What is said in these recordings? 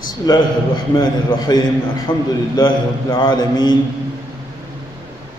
بسم الله الرحمن الرحيم الحمد لله رب العالمين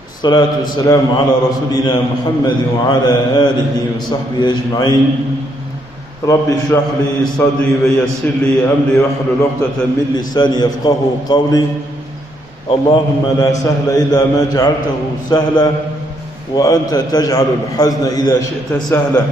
الصلاة والسلام على رسولنا محمد وعلى آله وصحبه أجمعين رب اشرح لي صدري ويسر لي أمري واحلل عقدة من لساني يفقه قولي اللهم لا سهل إلا ما جعلته سهلا وأنت تجعل الحزن إذا شئت سهلا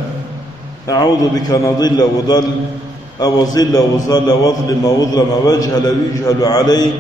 أعوذ بك نضل وضل أو ظل وظل واظلم وظلم واجهل ويجهل عليه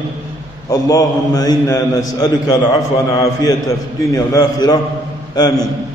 اللهم إنا نسألك العفو والعافية في الدنيا والآخرة آمين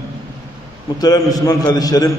Muhterem Müslüman kardeşlerim,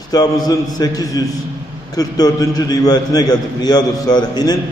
kitabımızın 844. rivayetine geldik Riyadu Salihin'in.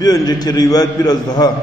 Bir önceki rivayet biraz daha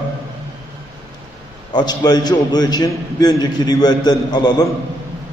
açıklayıcı olduğu için bir önceki rivayetten alalım.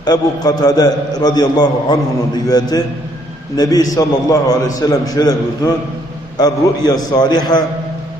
Ebu Katade radıyallahu anh'unun rivayeti النبي صلى الله عليه وسلم شرح بردون الرؤية الصالحة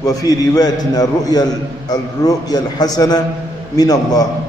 وفي روايتنا الرؤية الرؤية الحسنة من الله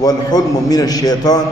والحلم من الشيطان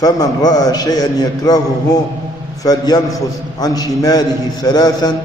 فمن رأى شيئا يكرهه فلينفث عن شماله ثلاثا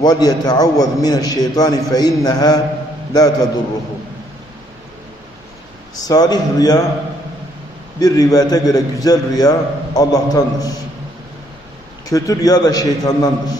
وليتعوذ من الشيطان فإنها لا تضره. صالح رؤيا بالرواية غير جزل رؤيا الله تنصر Kötü rüya da şeytandandır.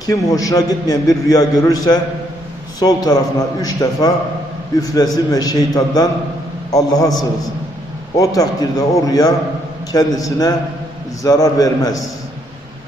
Kim hoşuna gitmeyen bir rüya görürse sol tarafına üç defa üflesin ve şeytandan Allah'a sığınsın. O takdirde o rüya kendisine zarar vermez.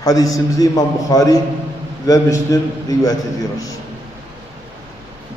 Hadisimizi İmam Bukhari ve Müslim rivayet ediyor.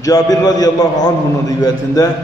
Cabir radıyallahu anh'ın rivayetinde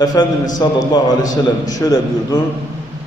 Efendimiz sallallahu aleyhi ve sellem şöyle buyurdu.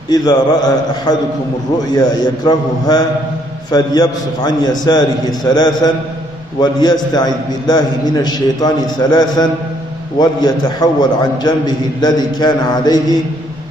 İza ra'a ahadukumur ru'ya yekrahuha felyabsuq an yasarihi thalathan وليستعذ بالله من الشيطان ثلاثا وليتحول عن جنبه الذي كان عليه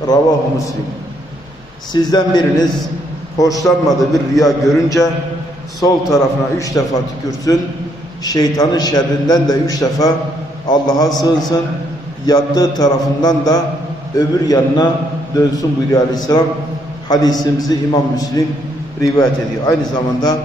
رواه مسلم Sizden biriniz hoşlanmadığı bir rüya görünce sol tarafına üç defa tükürsün, şeytanın şerrinden de üç defa Allah'a sığınsın, yattığı tarafından da öbür yanına dönsün buyuruyor Aleyhisselam. Hadisimizi İmam Müslim rivayet ediyor. Aynı zamanda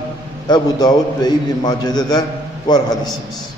Ebu Davud ve İbn-i Mace'de de var hadisimiz.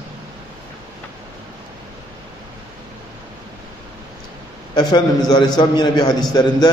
Efendimiz Aleyhisselam yine bir hadislerinde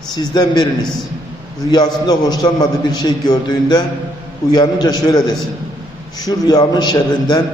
sizden biriniz rüyasında hoşlanmadığı bir şey gördüğünde uyanınca şöyle desin. Şu rüyamın şerrinden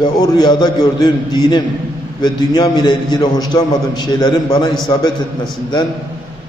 ve o rüyada gördüğüm dinim ve dünyam ile ilgili hoşlanmadığım şeylerin bana isabet etmesinden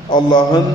Allah'ın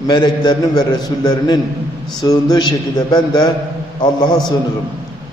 meleklerinin ve Resullerinin sığındığı şekilde ben de Allah'a sığınırım.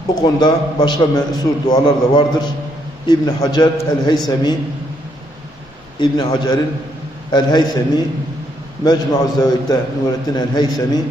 Bu konuda başka mesur dualar da vardır. İbn Hacer el-Heysemi İbn Hacer'in el-Heysemi Mecmu'u Zevet'te Nurettin el-Heysemi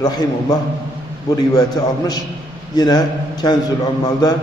Rahimullah bu rivayeti almış. Yine Kenzül Ammal'da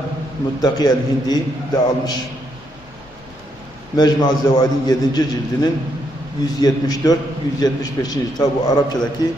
Muttaki el-Hindi de almış. Mecmu Zevaid'in 7. cildinin 174 175. tabu Arapçadaki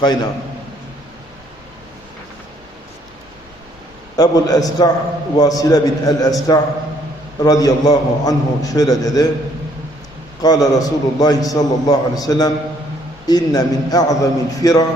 kaynağı. Ebu'l Eska Vasile bin el-Eska radıyallahu anhu şöyle dedi. قال رسول الله صلى الله عليه وسلم إن من أعظم الفرع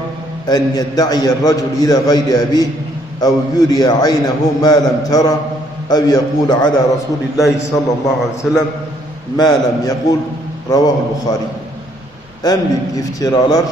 أن يدعي الرجل إلى غير أبيه أو يري عينه ما لم ترى أو يقول على رسول الله صلى الله عليه وسلم ما لم يقول Ravahu Bukhari. En büyük iftiralar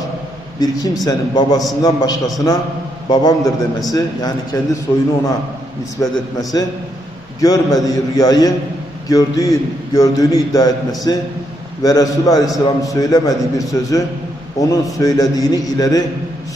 bir kimsenin babasından başkasına babamdır demesi, yani kendi soyunu ona nispet etmesi, görmediği rüyayı gördüğü, gördüğünü iddia etmesi ve Resulullah Aleyhisselam'ın söylemediği bir sözü onun söylediğini ileri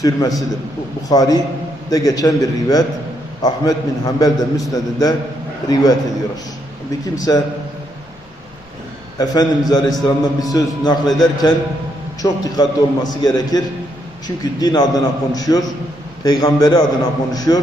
sürmesidir. Bu Bukhari'de geçen bir rivayet, Ahmet bin Hanbel de Müsned'inde rivayet ediyor. Bir kimse Efendimiz Aleyhisselam'dan bir söz naklederken çok dikkatli olması gerekir. Çünkü din adına konuşuyor, peygamberi adına konuşuyor.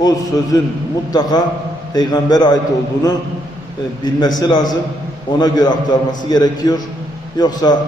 O sözün mutlaka peygambere ait olduğunu e, bilmesi lazım. Ona göre aktarması gerekiyor. Yoksa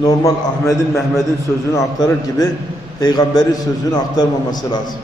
normal Ahmet'in Mehmet'in sözünü aktarır gibi peygamberin sözünü aktarmaması lazım.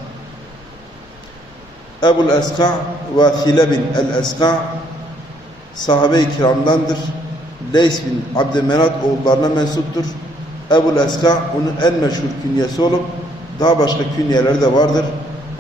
Ebul Eska ve Thilebin el-Eska sahabe-i kiramdandır. Leys bin Abdümenat oğullarına mensuptur. Ebul Eska onun en meşhur künyesi olup daha başka künyeleri de vardır.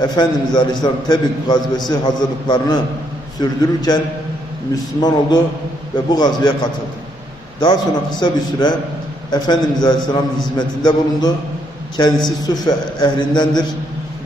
Efendimiz Aleyhisselam Tebük gazvesi hazırlıklarını sürdürürken Müslüman oldu ve bu gazveye katıldı. Daha sonra kısa bir süre Efendimiz Aleyhisselam'ın hizmetinde bulundu. Kendisi Sufe ehlindendir.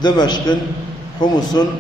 Dımeşk'ın, Humus'un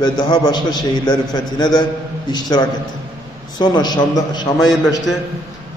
ve daha başka şehirlerin fethine de iştirak etti. Sonra Şam'da, Şam'a yerleşti.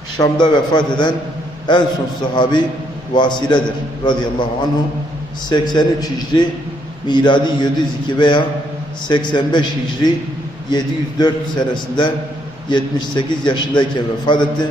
Şam'da vefat eden en son sahabi Vasile'dir radıyallahu anhu. 83 Hicri miladi 702 veya 85 Hicri 704 senesinde 78 yaşındayken vefat etti.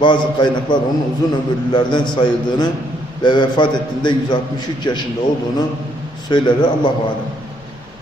Bazı kaynaklar onun uzun ömürlülerden sayıldığını ve vefat ettiğinde 163 yaşında olduğunu söyler. Allahu alem.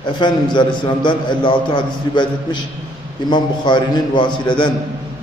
Efendimiz Aleyhisselam'dan 56 hadis rivayet etmiş. İmam Bukhari'nin vasileden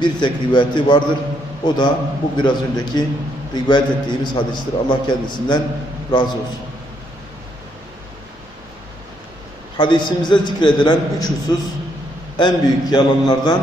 bir tek rivayeti vardır. O da bu biraz önceki rivayet ettiğimiz hadistir. Allah kendisinden razı olsun. Hadisimize zikredilen üç husus en büyük yalanlardan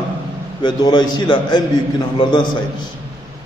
ve dolayısıyla en büyük günahlardan sayılır.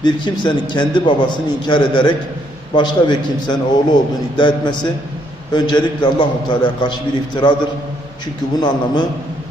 Bir kimsenin kendi babasını inkar ederek başka bir kimsenin oğlu olduğunu iddia etmesi öncelikle Allahu Teala'ya karşı bir iftiradır. Çünkü bunun anlamı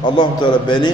Allahu Teala beni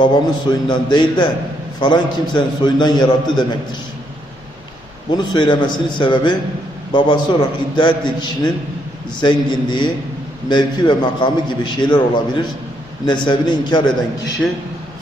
babamın soyundan değil de falan kimsenin soyundan yarattı demektir. Bunu söylemesinin sebebi babası olarak iddia ettiği kişinin zenginliği, mevki ve makamı gibi şeyler olabilir. Nesebini inkar eden kişi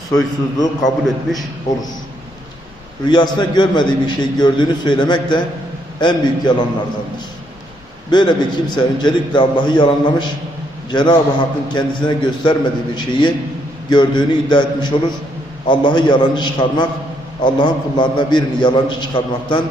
soysuzluğu kabul etmiş olur. Rüyasında görmediği bir şey gördüğünü söylemek de en büyük yalanlardandır. Böyle bir kimse öncelikle Allah'ı yalanlamış, Cenab-ı Hakk'ın kendisine göstermediği bir şeyi gördüğünü iddia etmiş olur. Allah'ı yalancı çıkarmak, Allah'ın kullarına birini yalancı çıkarmaktan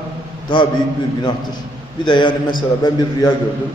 daha büyük bir günahtır. Bir de yani mesela ben bir rüya gördüm.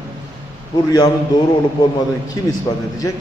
Bu rüyanın doğru olup olmadığını kim ispat edecek?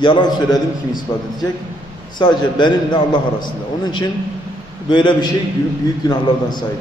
Yalan söyledim kim ispat edecek? Sadece benimle Allah arasında. Onun için böyle bir şey büyük günahlardan sayılır.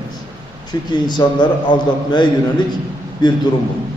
Çünkü insanları aldatmaya yönelik bir durum bu.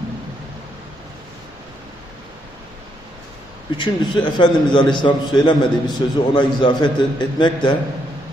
Üçüncüsü Efendimiz Aleyhisselam söylemediği bir sözü ona izafet etmek de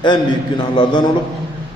en büyük günahlardan olup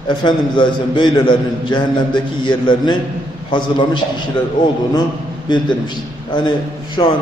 Efendimiz Aleyhisselam böylelerinin cehennemdeki yerlerini hazırlamış kişiler olduğunu bildirmiştir. Yani şu an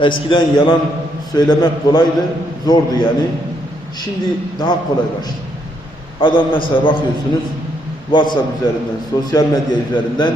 eskiden yalan söylemek kolaydı, zordu yani. Şimdi daha kolaylaştı. Adam mesela bakıyorsunuz WhatsApp üzerinden, sosyal medya üzerinden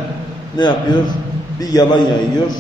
ne yapıyor? Bir yalan yayıyor.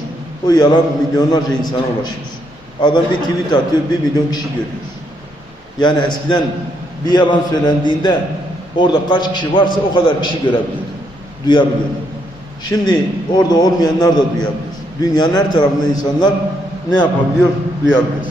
O yalan milyonlarca insana ulaşıyor. Adam bir tweet atıyor, bir milyon kişi görüyor. Yani eskiden bir yalan söylendiğinde orada kaç kişi varsa o kadar kişi görebiliyor, duyabiliyor. Şimdi orada olmayanlar da duyabiliyor. Dünyanın her tarafında insanlar ne yapabiliyor? Duyabiliyor.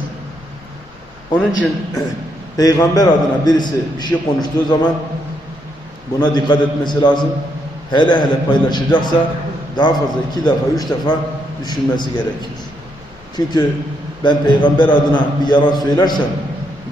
Onun için peygamber adına birisi bir şey konuştuğu zaman buna dikkat etmesi lazım. Hele hele paylaşacaksa daha fazla iki defa, üç defa düşünmesi gerekiyor. Çünkü ben peygamber adına bir yalan söylersem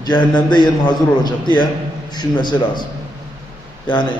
cehennemde yerim hazır olacak diye düşünmesi lazım. Yani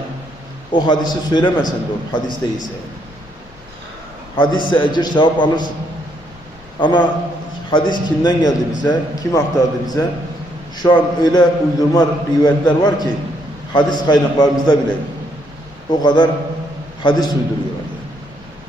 o hadisi söylemesen de olur, hadis değilse. Hadisse ecir sevap alırsın. Ama hadis kimden geldi bize, kim aktardı bize? Şu an öyle uydurma rivayetler var ki hadis kaynaklarımızda bile o kadar hadis uyduruyorlar.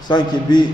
Sanki bir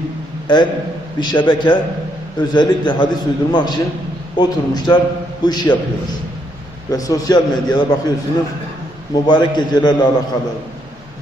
el, bir şebeke özellikle hadis uydurmak için oturmuşlar, bu işi yapıyorlar. Ve sosyal medyada bakıyorsunuz, mübarek gecelerle alakalı,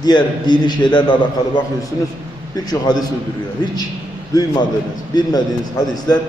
diğer dini şeylerle alakalı bakıyorsunuz, birçok hadis uyduruyor. Hiç duymadığınız, bilmediğiniz hadisler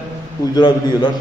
uydurabiliyorlar.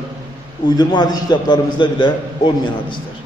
Uydurma hadis kitaplarımızda bile olmayan hadisler.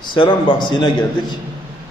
Selam bahsine geldik.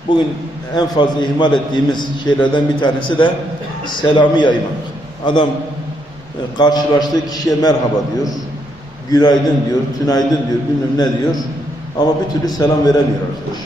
Bugün en fazla ihmal ettiğimiz şeylerden bir tanesi de selamı yaymak. Adam e, karşılaştığı kişiye merhaba diyor, günaydın diyor, tünaydın diyor, bilmem ne diyor. Ama bir türlü selam veremiyor arkadaş.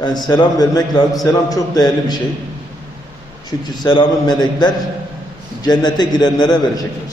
Yani selam vermek lazım. Selam çok değerli bir şey. Çünkü selamı melekler cennete girenlere verecekler.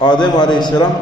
Adem Aleyhisselam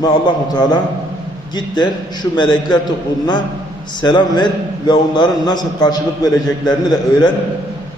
ma Allahu Teala git der şu melekler topluluğuna selam ver ve onların nasıl karşılık vereceklerini de öğren.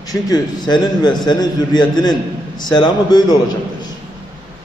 Çünkü senin ve senin zürriyetinin selamı böyle olacaktır.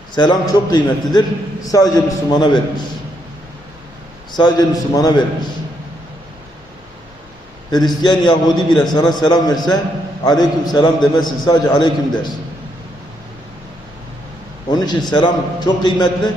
Selam çok kıymetlidir. Sadece Müslümana verilir. Sadece Müslümana verilir. Hristiyan Yahudi bile sana selam verse aleyküm selam demezsin. Sadece aleyküm dersin. Onun için selam çok kıymetli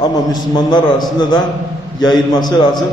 ama Müslümanlar arasında da yayılması lazım.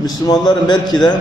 Müslümanların belki de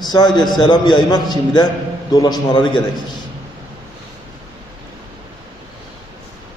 sadece selam yaymak için bile dolaşmaları gerekir.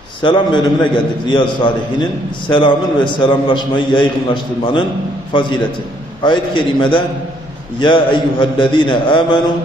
Selam bölümüne geldik Riyaz Salihinin. Selamın ve selamlaşmayı yaygınlaştırmanın fazileti. Ayet-i kerimede Ya eyyühellezine amenu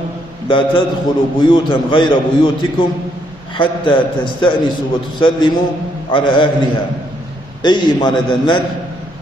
la tedhulu buyutan gayra buyutikum hatta testenisu ve tusallimu ala ehliha. Ey iman edenler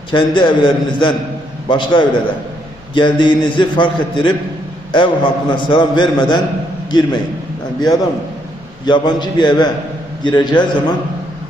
kendi evlerinizden başka evlere geldiğinizi fark ettirip ev halkına selam vermeden girmeyin. Yani bir adam yabancı bir eve gireceği zaman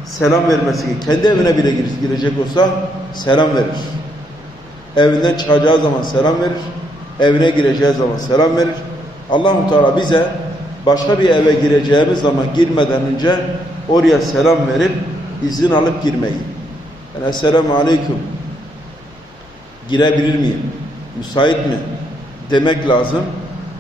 selam vermesi. Kendi evine bile girecek olsa selam verir. Evinden çıkacağı zaman selam verir. Evine gireceği zaman selam verir. Allahu Teala bize başka bir eve gireceğimiz zaman girmeden önce oraya selam verip izin alıp girmeyi. Yani Esselamu Aleyküm girebilir miyim? Müsait mi? Demek lazım.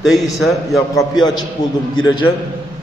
Değilse ya kapıyı açık buldum gireceğim.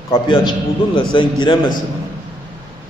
Kapıyı açık buldun da sen giremezsin.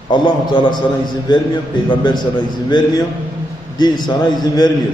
Allahu Teala sana izin vermiyor, peygamber sana izin vermiyor, din sana izin vermiyor.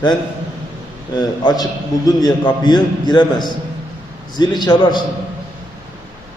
Sen e, açık buldun diye kapıyı giremezsin. Zili çalarsın.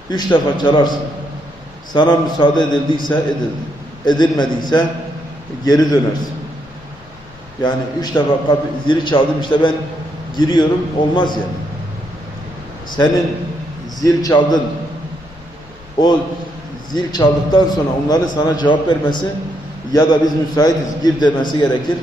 Üç defa çalarsın. Sana müsaade edildiyse edildi. Edilmediyse geri dönersin. Yani üç defa kapı, zili çaldım işte ben giriyorum olmaz yani. Senin zil çaldın o zil çaldıktan sonra onların sana cevap vermesi ya da biz müsaitiz gir demesi gerekir.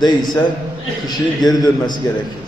Değilse kişinin geri dönmesi gerekir.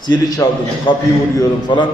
Zili çaldım, kapıyı vuruyorum falan.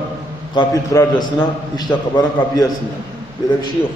Kapı kırarcasına işte bana kapıyı yersinler. Böyle bir şey yok.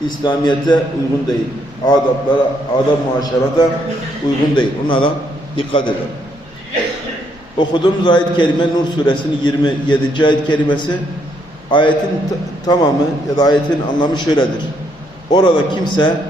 İslamiyet'e uygun değil. Adaplara, adab muaşerata uygun değil. Ona da dikkat edelim. Okuduğumuz ayet-i kerime Nur suresinin 27. ayet kerimesi ayetin tamamı ya da ayetin anlamı şöyledir. Orada kimse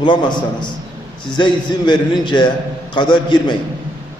bulamazsanız size izin verilinceye kadar girmeyin.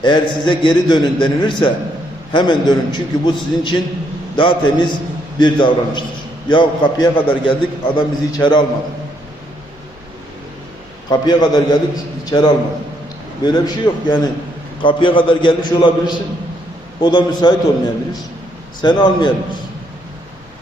Eğer size geri dönün denilirse hemen dönün. Çünkü bu sizin için daha temiz bir davranıştır. Ya kapıya kadar geldik adam bizi içeri almadı. Kapıya kadar geldik içeri almadı. Böyle bir şey yok. Yani kapıya kadar gelmiş olabilirsin. O da müsait olmayabilir. Seni almayabilir.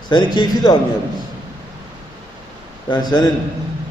Seni keyfi de almayabilir. Yani senin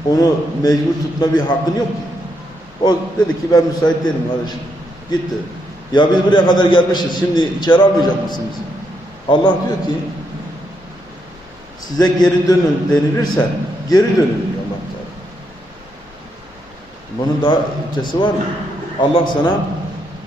onu mecbur tutma bir hakkın yok ki. O dedi ki ben müsait değilim kardeşim. Gitti. Ya biz buraya kadar gelmişiz. Şimdi içeri almayacak mısın bizi? Allah diyor ki size geri dönün denilirse geri dönün diyor. Bunun daha ötesi var mı? Allah sana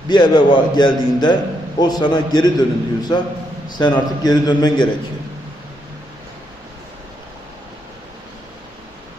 bir eve geldiğinde o sana geri dönün diyorsa sen artık geri dönmen gerekiyor.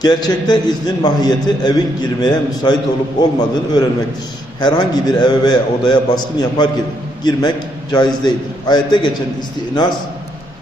Gerçekte iznin mahiyeti evin girmeye müsait olup olmadığını öğrenmektir. Herhangi bir eve veya odaya baskın yapar gibi girmek caiz değildir. Ayette geçen istinas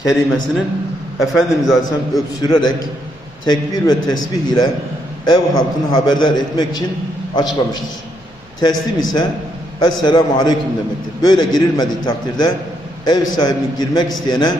kelimesinin Efendimiz Aleyhisselam öksürerek tekbir ve tesbih ile ev halkını haberdar etmek için açıklamıştır. Teslim ise Esselamu Aleyküm demektir. Böyle girilmediği takdirde ev sahibinin girmek isteyene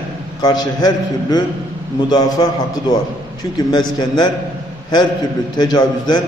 karşı her türlü müdafaa hakkı doğar. Çünkü meskenler her türlü tecavüzden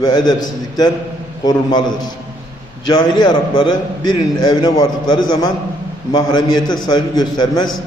ve edepsizlikten korunmalıdır. Cahili Arapları birinin evine vardıkları zaman mahremiyete saygı göstermez,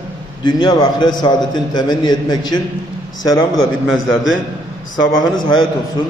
dünya ve ahiret saadetini temenni etmek için selamı da bilmezlerdi. Sabahınız hayat olsun,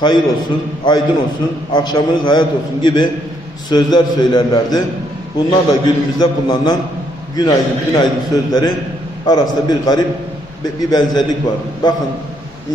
hayır olsun, aydın olsun, akşamınız hayat olsun gibi sözler söylerlerdi. Bunlarla günümüzde kullanılan günaydın, günaydın sözleri arasında bir garip bir benzerlik var. Bakın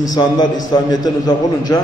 insanlar İslamiyet'ten uzak olunca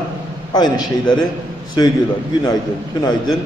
aynı şeyleri söylüyorlar. Günaydın, günaydın.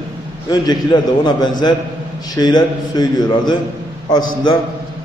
Öncekiler de ona benzer şeyler söylüyorlardı. Aslında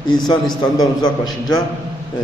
insan İslam'dan uzaklaşınca e,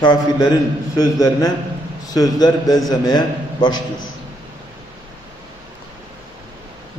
kafirlerin sözlerine sözler benzemeye başlıyor.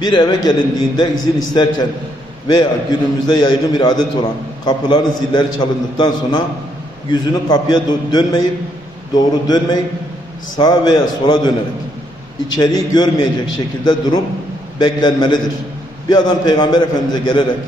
Bir eve gelindiğinde izin isterken veya günümüzde yaygın bir adet olan kapıların zilleri çalındıktan sonra yüzünü kapıya dönmeyip doğru dönmeyip sağa veya sola dönerek içeriği görmeyecek şekilde durup beklenmelidir. Bir adam Peygamber Efendimiz'e gelerek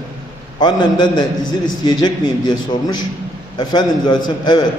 annenden de izin isteyecek miyim diye sormuş. Efendimiz Aleyhisselam evet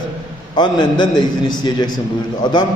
annenden de izin isteyeceksin buyurdu. Adam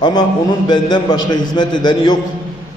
ama onun benden başka hizmet edeni yok.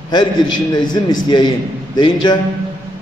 Her girişinde izin mi isteyeyim deyince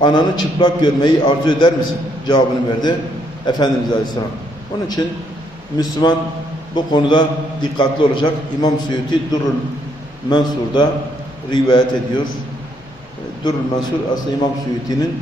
ananı çıplak görmeyi arzu eder misin? Cevabını verdi Efendimiz Aleyhisselam. Onun için Müslüman bu konuda dikkatli olacak. İmam Suyuti Durrul Mansur'da rivayet ediyor. Durrul Mansur aslında İmam Suyuti'nin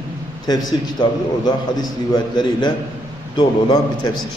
tefsir kitabıdır. Orada hadis rivayetleriyle dolu olan bir tefsir.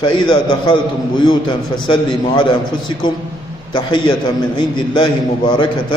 فَاِذَا دَخَلْتُمْ بُيُوتًا فَسَلِّمُوا عَلَى أَنْفُسِكُمْ تَحِيَّةً مِنْ عِنْدِ اللّٰهِ مُبَارَكَةً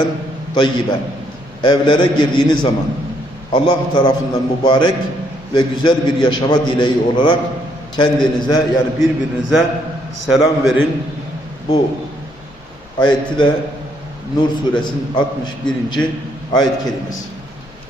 طَيِّبًا Evlere girdiğiniz zaman Allah tarafından mübarek ve güzel bir yaşama dileği olarak kendinize yani birbirinize selam verin. Bu ayeti de Nur suresinin 61. ayet kelimesi.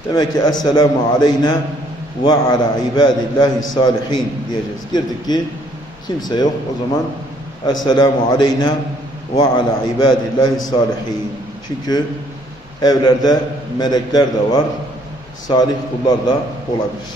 Demek ki Esselamu aleyna ve ala ibadillahi salihin diyeceğiz. Girdik ki kimse yok. O zaman Esselamu aleyna ve ala ibadillahi salihin. Çünkü evlerde melekler de var. Salih kullar da olabilir.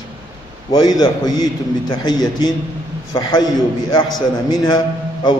Ve izâ huyyitum bi tahiyyetin fehayyu bi ahsana minha ev.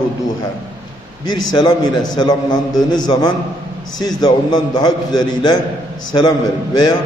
Bir selam ile selamlandığınız zaman siz de ondan daha güzeliyle selam verin veya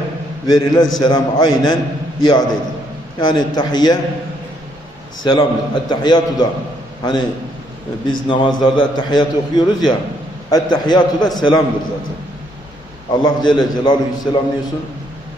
verilen selam aynen iade edin. Yani tahiyye selamdır. Ettehiyyatu da hani biz namazlarda ettehiyyatı okuyoruz ya ettehiyyatu da selamdır zaten. Allah Celle Celaluhu'yu selamlıyorsun,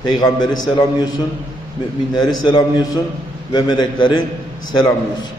peygamberi selamlıyorsun, müminleri selamlıyorsun ve melekleri selamlıyorsun.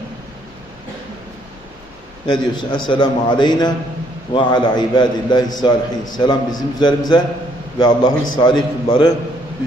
Ne diyorsun? Esselamu aleyna ve ala ibadillahi salihin. Selam bizim üzerimize ve Allah'ın salih kulları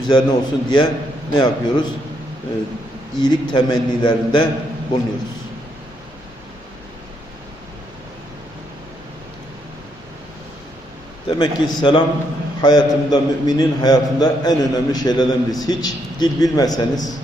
üzerine olsun diye ne yapıyoruz? İyilik temennilerinde bulunuyoruz. Demek ki selam hayatımda, müminin hayatında en önemli şeylerden birisi. Hiç dil bilmezseniz,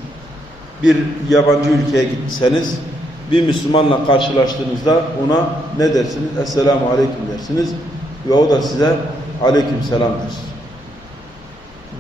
bir yabancı ülkeye gitseniz, bir Müslümanla karşılaştığınızda ona ne dersiniz? Esselamu Aleyküm dersiniz ve o da size Aleyküm Selam der.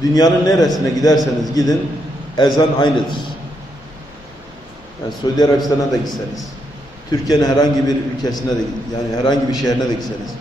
Dünyanın neresine giderseniz gidin, ezan aynıdır. Yani Suudi Arabistan'a da gitseniz, Türkiye'nin herhangi bir ülkesine de yani herhangi bir şehrine de gitseniz,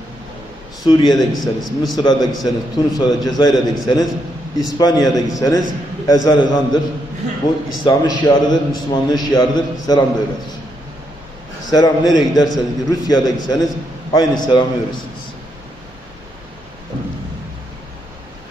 Suriye'de gitseniz, Mısır'a da gitseniz, Tunus'a Cezayir'e de gitseniz, İspanya'da gitseniz ezan ezandır. Bu İslam'ın şiarıdır, Müslümanlığın şiarıdır. Selam da öyledir. Selam nereye giderseniz, Rusya'da gitseniz aynı selamı verirsiniz.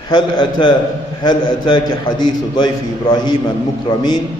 Hel ete hel etake hadisu dayfi İbrahim el mukramin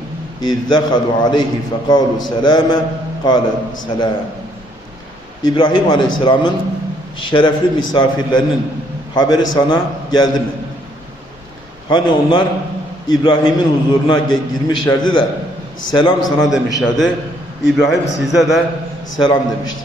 iz dekalu aleyhi fekalu selame kâle selam. İbrahim Aleyhisselam'ın şerefli misafirlerinin haberi sana geldi mi? Hani onlar İbrahim'in huzuruna girmişlerdi de selam sana demişlerdi. İbrahim size de selam demişti.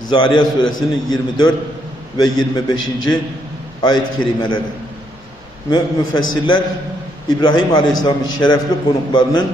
Zariye suresinin 24 ve 25. ayet-i kerimeleri. Mü müfessirler İbrahim Aleyhisselam'ın şerefli konuklarının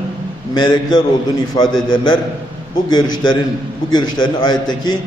melekler olduğunu ifade ederler. Bu görüşlerin bu görüşlerin ayetteki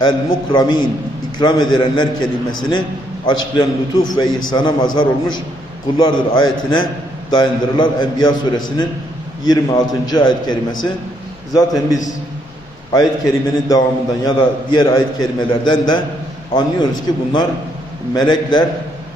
el-mukramin ikram edilenler kelimesini açıklayan lütuf ve ihsana mazhar olmuş kullardır ayetine dayandırırlar. Enbiya suresinin 26. ayet kerimesi. Zaten biz ayet kerimenin devamından ya da diğer ayet kerimelerden de anlıyoruz ki bunlar melekler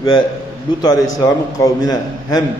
ve Lut Aleyhisselam'ın kavmine hem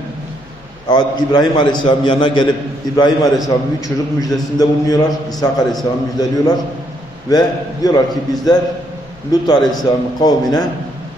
İbrahim Aleyhisselam yanına gelip İbrahim Aleyhisselam'ın bir çocuk müjdesinde bulunuyorlar. İshak Aleyhisselam'ı müjdeliyorlar. Ve diyorlar ki bizler Lut Aleyhisselam'ın kavmine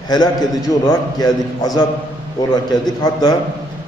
helak edici olarak geldik. Azap olarak geldik. Hatta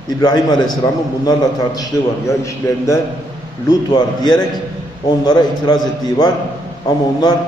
İbrahim Aleyhisselam'ın bunlarla tartıştığı var. Ya işlerinde Lut var diyerek onlara itiraz ettiği var. Ama onlar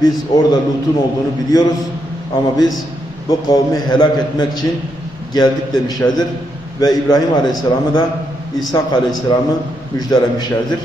biz orada Lut'un olduğunu biliyoruz. Ama biz bu kavmi helak etmek için geldik demişlerdir. Ve İbrahim Aleyhisselam'ı da İshak Aleyhisselam'ı müjdelemişlerdir.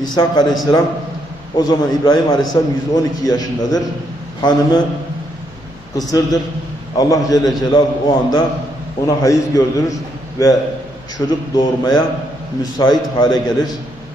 İshak Aleyhisselam o zaman İbrahim Aleyhisselam 112 yaşındadır. Hanımı kısırdır. Allah Celle Celaluhu o anda ona hayız gördürür ve çocuk doğurmaya müsait hale gelir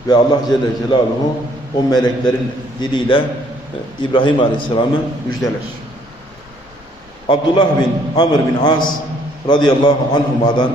ve Allah Celle Celaluhu o meleklerin diliyle İbrahim Aleyhisselam'ı müjdeler. Abdullah bin Amr bin As radıyallahu anhuma'dan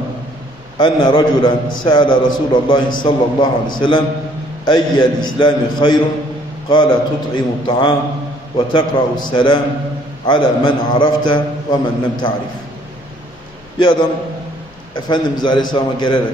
enne raculen se'ele Resulallah sallallahu aleyhi ve sellem eyyel islami hayrun kâle tut'imu ta'am ve tekra'u selam ala men arafte ve men lem ta'rif bir adam Efendimiz Aleyhisselam'a gelerek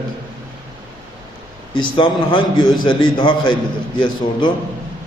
İslam'ın hangi özelliği daha hayırlıdır diye sordu.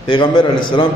Peygamber Aleyhisselam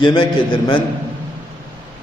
yemek yedirmen,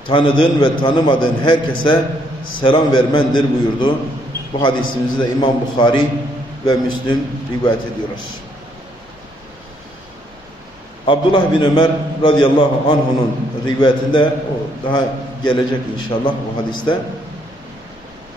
tanıdığın ve tanımadığın herkese selam vermendir buyurdu. Bu hadisimizi de İmam Bukhari ve Müslim rivayet ediyorlar. Abdullah bin Ömer radıyallahu anh'unun rivayetinde o daha gelecek inşallah bu hadiste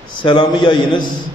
selamı yayınız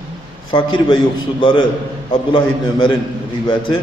fakir ve yoksulları Abdullah İbni Ömer'in rivayeti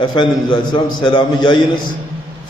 Efendimiz Aleyhisselam selamı yayınız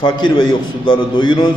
fakir ve yoksulları doyurunuz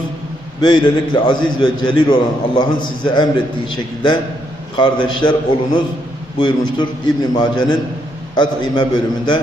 böylelikle aziz ve celil olan Allah'ın size emrettiği şekilde kardeşler olunuz buyurmuştur İbn Mace'nin Et'ime bölümünde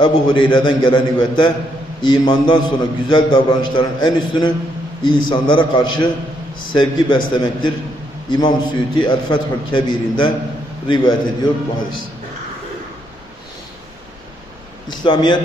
Ebu Hureyre'den gelen rivayette imandan sonra güzel davranışların en üstünü insanlara karşı sevgi beslemektir. İmam Suyuti El Fethül Kebir'inde rivayet ediyor bu hadis. İslamiyet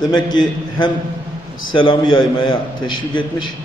demek ki hem selamı yaymaya teşvik etmiş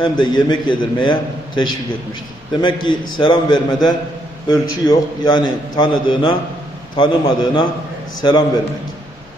hem de yemek yedirmeye teşvik etmiştir. Demek ki selam vermede ölçü yok. Yani tanıdığına, tanımadığına selam vermek.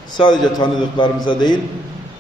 Sadece tanıdıklarımıza değil,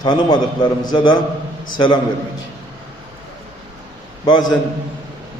tanımadıklarımıza da selam vermek. Bazen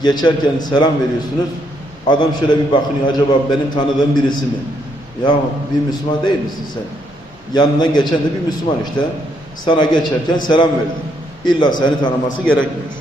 geçerken selam veriyorsunuz. Adam şöyle bir bakınıyor. Acaba benim tanıdığım birisi mi? Ya bir Müslüman değil misin sen? Yanından geçen de bir Müslüman işte. Sana geçerken selam verdi. İlla seni tanıması gerekmiyor.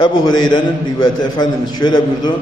Ebu Hureyre'nin rivayeti Efendimiz şöyle buyurdu.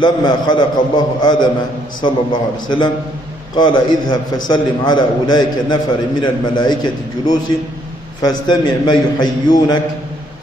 لَمَّا خَلَقَ اللّٰهُ آدَمَ sallallahu aleyhi ve sellem قال اذهب فسلم على أولئك نفر من الملائكة جلوس فاستمع ما يحيونك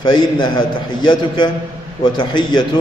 فإنها تحيتك وتحية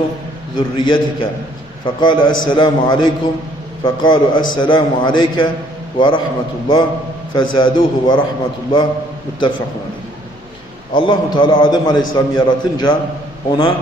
ذريتك فقال السلام عليكم فقالوا السلام عليك ورحمة الله فزادوه ورحمة الله متفق عليه Allahu Teala Adem Aleyhisselam'ı yaratınca ona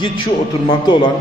git şu oturmakta olan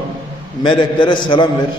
meleklere selam ver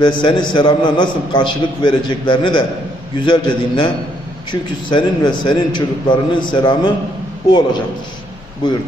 ve senin selamına nasıl karşılık vereceklerini de güzelce dinle. Çünkü senin ve senin çocuklarının selamı bu olacaktır buyurdu.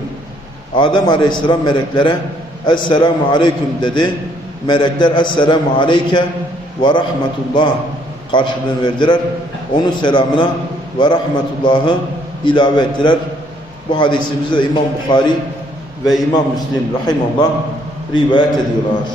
Adem Aleyhisselam meleklere Esselamu Aleyküm dedi. Melekler Esselamu Aleyke ve Rahmetullah karşılığını verdiler. Onun selamına ve Rahmetullah'ı ilave ettiler. Bu hadisimizi de İmam Bukhari ve İmam Müslim Rahimallah rivayet ediyorlar.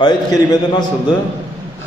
Ayet-i kerimede nasıldı?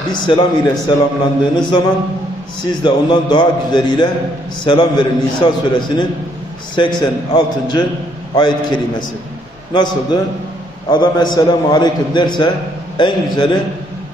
Biz selam ile selamlandığınız zaman siz de ondan daha güzeliyle selam verin. Nisa suresinin 86. ayet-i kerimesi. Nasıldı? Adam Esselamu Aleyküm derse en güzeli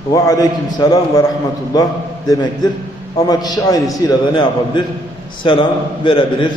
ve Aleyküm Selam ve Rahmetullah demektir. Ama kişi aynısıyla da ne yapabilir? Selam verebilir.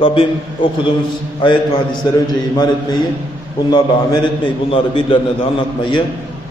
Rabbim okuduğumuz ayet ve hadislere önce iman etmeyi, bunlarla amel etmeyi, bunları birilerine de anlatmayı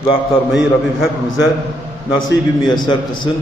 ve aktarmayı Rabbim hepimize nasibi müyesser kılsın.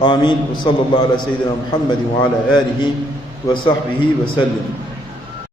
Amin. Ve sallallahu aleyhi ve sellem Muhammedin ve ala alihi ve sahbihi ve sellim.